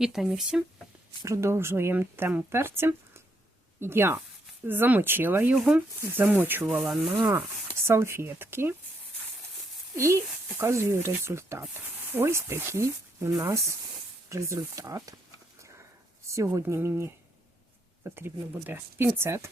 Вітання всім. Продовжуємо тему перця. Я замочила його, замочувала на салфетки і показую результат. Ось такий у нас результат. Сьогодні мені потрібно буде пінцет.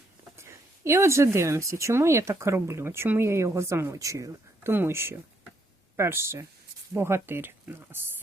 І отже, дивимося, чому я так роблю, чому я його замочую. Тому що, перше, богатир у нас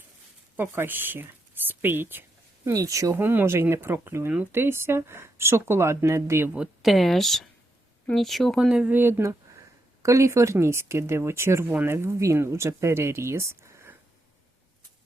поки ще спить. Нічого, може й не проклюнутися. Шоколадне диво теж нічого не видно. Каліфорнійське диво червоне, він уже переріс.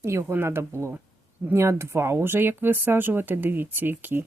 Його треба було дня два вже як висаджувати. Дивіться, які.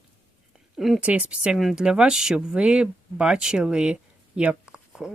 Ну, Це є спеціально для вас, щоб ви бачили, як, е,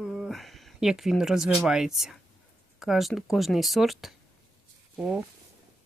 як він розвивається. Кожний сорт по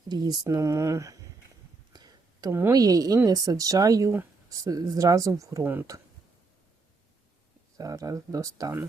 різному. Тому я і не саджаю зразу в ґрунт. Зараз достану.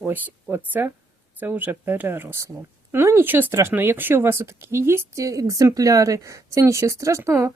Ось оце це вже переросло. Ну, нічого страшного, якщо у вас такі є екземпляри, це нічого страшного.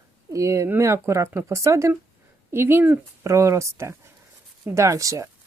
Ми акуратно посадимо і він проросте. Далі.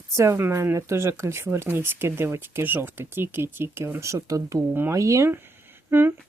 Це в мене теж каліфорнійське диво, тільки жовте, тільки-тільки він що то думає.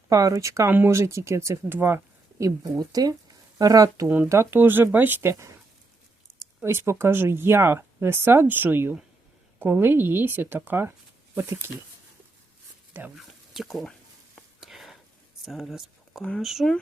Парочка, а може тільки цих два і бути. Ратунда теж, бачите, ось покажу, я висаджую, коли є отака, отакі. Де? Тікло. Зараз покажу.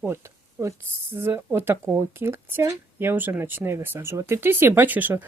От, от з отакого кільця я вже починаю висаджувати. Тобто я бачу, що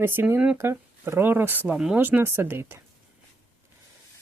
насінинка проросла, можна садити.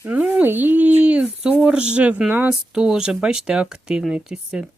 Ну і зорже в нас теж, бачите, активний. Тобто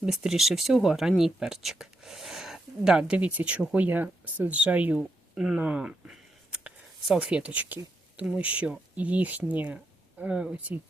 швидше всього ранній перчик. Да, дивіться, чого я саджаю на салфеточки, тому що їхнє е, оці,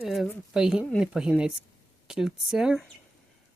е, не пагінець кільце,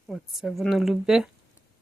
оце воно любить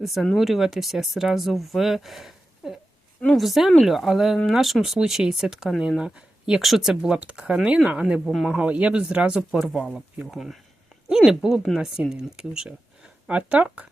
занурюватися зразу в, е, ну, в землю, але в нашому случаї це тканина. Якщо це була б тканина, а не бумага, я б зразу порвала б його. І не було б насінинки вже. А так,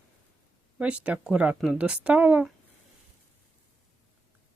бачите, акуратно достала.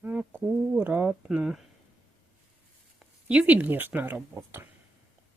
Акуратно. Ювелірна робота.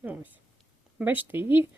Ось. Бачите, і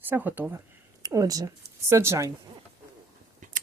все готове. Отже, саджаю.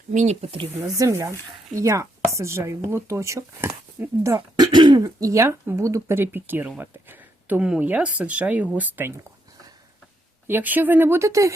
Мені потрібна земля. Я саджаю в лоточок. Да, я буду перепікірувати. Тому я саджаю густенько. Якщо ви не будете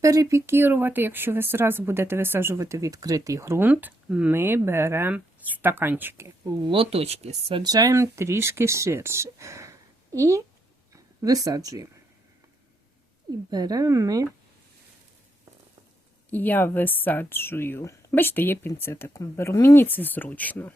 перепікірувати, якщо ви зразу будете висаджувати відкритий ґрунт, ми беремо стаканчики, лоточки, саджаємо трішки ширше. І висаджуємо. І беремо ми. Я висаджую. Бачите, є пінцетиком беру. Мені це зручно.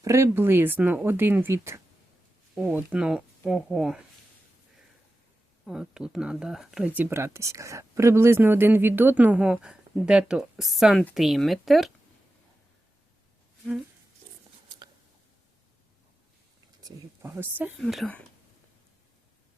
Приблизно один від одного. А тут треба розібратись. Приблизно один від одного де-то сантиметр. Це я по землю.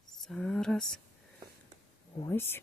Зараз. Ось.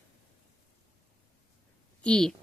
І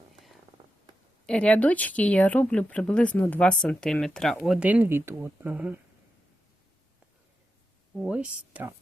рядочки я роблю приблизно 2 см один від одного. Ось так.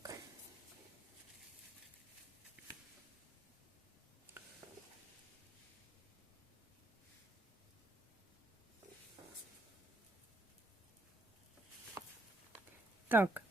Так,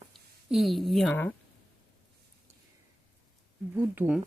і я буду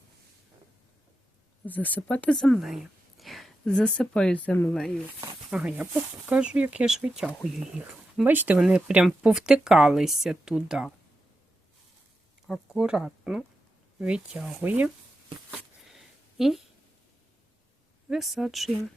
засипати землею. Засипаю землею. Ага, я покажу, як я ж витягую їх. Бачите, вони прям повтикалися туди. Акуратно витягуємо і висаджуємо.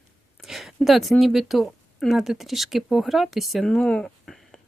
Да, це нібито треба трішки погратися, але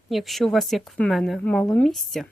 якщо у вас, як в мене, мало місця,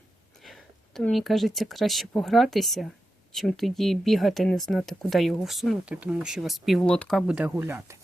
то мені кажеться, краще погратися, чим тоді бігати, не знати, куди його всунути, тому що у вас півлотка буде гуляти.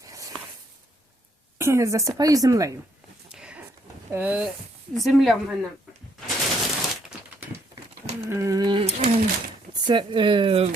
Засипаю землею. Е, земля в мене це е,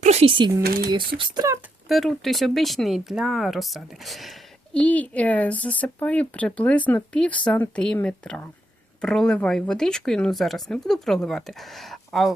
професійний субстрат беру, тобто обичний для розсади. І е, засипаю приблизно пів сантиметра. Проливаю водичкою, ну зараз не буду проливати, а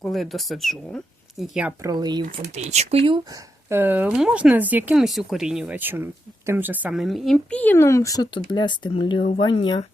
коли досаджу, я пролию водичкою. Е, можна з якимось укорінювачем, тим же самим імпіном, що то для стимулювання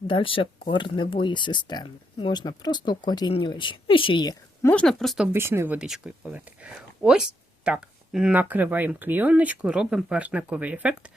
далі корневої системи. Можна просто укорінювач. Ну, ще є. Можна просто обичною водичкою полити. Ось так. Накриваємо клійоночку, робимо парниковий ефект.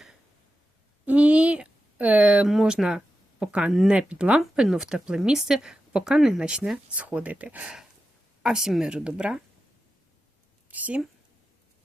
І е, можна, поки не під лампи, але в тепле місце, поки не почне сходити. А всім миру добра. Всім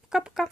пока-пока.